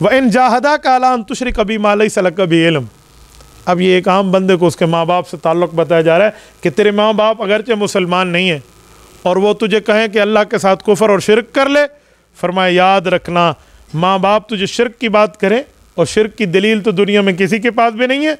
و ان جاہدہ کا اعلان تشری کبھی مالئی سلق کبھی علم اب یہ ایک عام بندے کو اس کے ماں باپ سے تعلق بتایا جا رہا ہے کہ تیرے ماں باپ اگرچہ مسلمان نہیں ہیں اور وہ تجھے کہیں کہ اللہ کے ساتھ کفر اور شرک کر لے فرمائے یاد رکھنا، ماں باپ تجھے شرک کی بات کریں اور شرک کی دلیل تو دنیا میں کسی کے پاس بھی نہیں ہے۔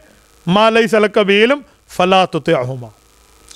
ماں لئی سلق کبھی علم فلا تو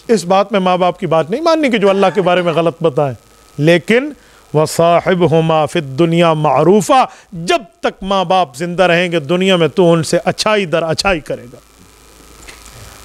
اس بات میں ماں باپ کی بات نہیں ماننی کہ جو اللہ کے بارے میں غلط بتائیں۔ لیکن وہ صاحب فت دنیا معروفہ جب تک ماں باپ زندہ رہیں گے دنیا میں تو ان سے اچھائی در اچھائی کرے گا۔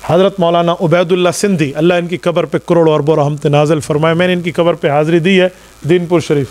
حضرت مولانا عبید اللہ سندھی، اللہ ان کی قبر پہ کروڑ ارب و رحمت نازل فرمائے۔ میں نے ان کی قبر پہ حاضری دی ہے دین پور شریف،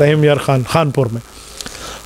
رحیم یار خان خان پور میں۔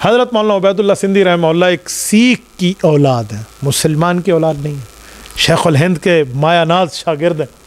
حضرت مولانا عبید اللہ سندھی رحمہ اللہ ایک سیکھ کی اولاد ہے، مسلمان کی اولاد نہیں ہے۔ شیخ الہند کے مایا ناز شاگرد ہیں۔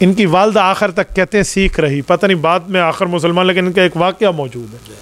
ان کی والدہ آخر تک کہتے ہیں سیکھ رہی، پتہ نہیں بعد میں آخر مسلمان، لیکن ان کا ایک واقعہ موجود ہے۔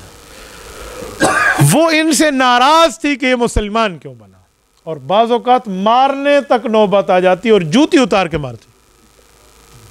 وہ ان سے ناراض تھی کہ یہ مسلمان کیوں بنا۔ اور بعض اوقات مارنے تک نوبت آ جاتی اور جوتی اتار کے مارتی۔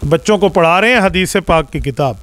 بچوں کو پڑھا رہے ہیں حدیث پاک کی کتاب،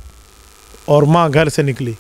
اور ماں گھر سے نکلی،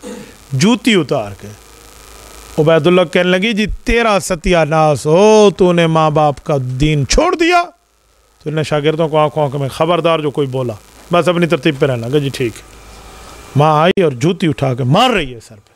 جوتی اتار کے۔ عبید اللہ کہنے لگی جی تیرا ستیہ ناس ہو، تو نے ماں باپ کا دین چھوڑ دیا۔ تو انہیں شاگردوں کو آنکھوں آنکھوں میں خبردار جو کوئی بولا۔ بس اپنی ترتیب پہ رہنا۔ گا جی ٹھیک۔ ماں آئی اور جوتی اٹھا کے مار رہی ہے سر پہ۔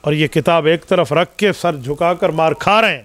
اور یہ کتاب ایک طرف رکھ کے سر جھکا کر مار کھا رہے ہیں۔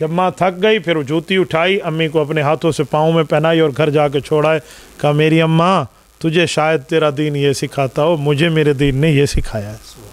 جب ماں تھک گئی، پھر وہ جوتی اٹھائی، امی کو اپنے ہاتھوں سے پاؤں میں پہنائی اور گھر جا کے چھوڑائے۔ کہا، میری اماں، تجھے شاید تیرا دین یہ سکھاتا ہو، مجھے میرے دین نے یہ سکھایا ہے۔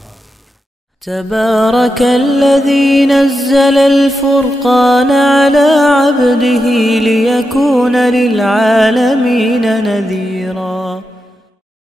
تبارك الذي نزل الفرقان على عبده ليكون للعالمين نذيراً.